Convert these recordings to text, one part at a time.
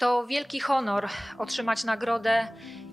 To wielki honor otrzymać nagrodę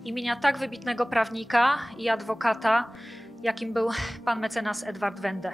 imienia tak wybitnego prawnika i adwokata, jakim był pan mecenas Edward Wende.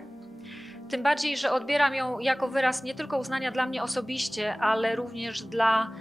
Tym bardziej, że odbieram ją jako wyraz nie tylko uznania dla mnie osobiście, ale również dla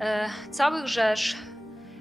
e, całych rzesz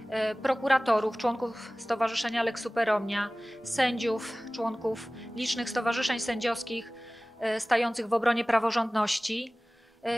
e, prokuratorów, członków Stowarzyszenia Lex Superomnia, sędziów, członków licznych stowarzyszeń sędziowskich e, stających w obronie praworządności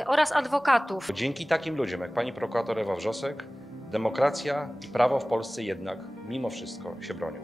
oraz adwokatów. Dzięki takim ludziom jak pani prokurator Ewa Wrzosek, demokracja i prawo w Polsce jednak mimo wszystko się bronią.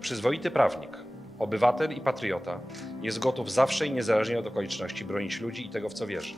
Przyzwoity prawnik, obywatel i patriota jest gotów zawsze i niezależnie od okoliczności bronić ludzi i tego, w co wierzy.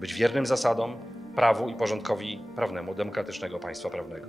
Być wiernym zasadom, prawu i porządkowi prawnemu demokratycznego państwa prawnego.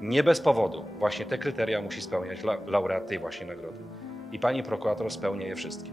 Nie bez powodu właśnie te kryteria musi spełniać la- laureat tej właśnie nagrody. I pani prokurator spełnia je wszystkie,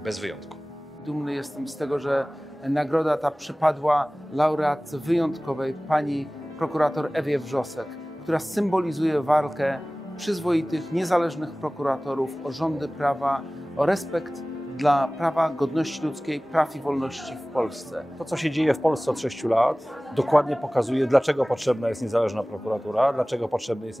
bez wyjątku. Dumny jestem z tego, że nagroda ta przypadła laureat wyjątkowej pani prokurator Ewie Wrzosek, która symbolizuje walkę przyzwoitych, niezależnych prokuratorów o rządy prawa, o respekt dla prawa, godności ludzkiej, praw i wolności w Polsce. To, co się dzieje w Polsce od 6 lat, dokładnie pokazuje, dlaczego potrzebna jest niezależna prokuratura, dlaczego potrzebny jest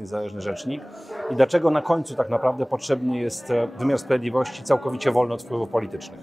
niezależny rzecznik i dlaczego na końcu tak naprawdę potrzebny jest e, wymiar sprawiedliwości całkowicie wolny od wpływów politycznych.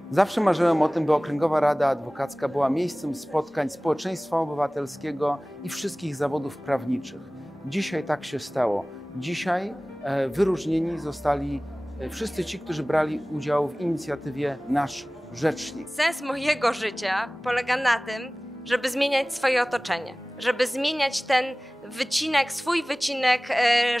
Zawsze marzyłem o tym, by Okręgowa Rada Adwokacka była miejscem spotkań społeczeństwa obywatelskiego i wszystkich zawodów prawniczych. Dzisiaj tak się stało. Dzisiaj e, wyróżnieni zostali e, wszyscy ci, którzy brali udział w inicjatywie Nasz Rzecznik. Sens mojego życia polega na tym, żeby zmieniać swoje otoczenie, żeby zmieniać ten wycinek, swój wycinek e,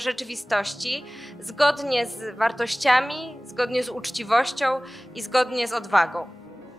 rzeczywistości zgodnie z wartościami, zgodnie z uczciwością i zgodnie z odwagą.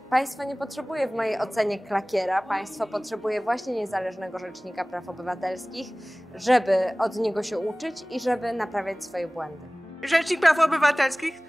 Państwo nie potrzebuje w mojej ocenie klakiera, państwo potrzebuje właśnie niezależnego rzecznika praw obywatelskich, żeby od niego się uczyć i żeby naprawiać swoje błędy. Rzecznik Praw Obywatelskich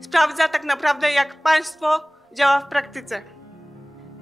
sprawdza tak naprawdę, jak państwo działa w praktyce.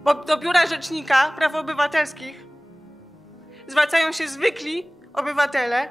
Bo do biura Rzecznika Praw Obywatelskich zwracają się zwykli obywatele,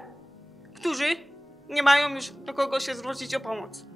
którzy nie mają już do kogo się zwrócić o pomoc.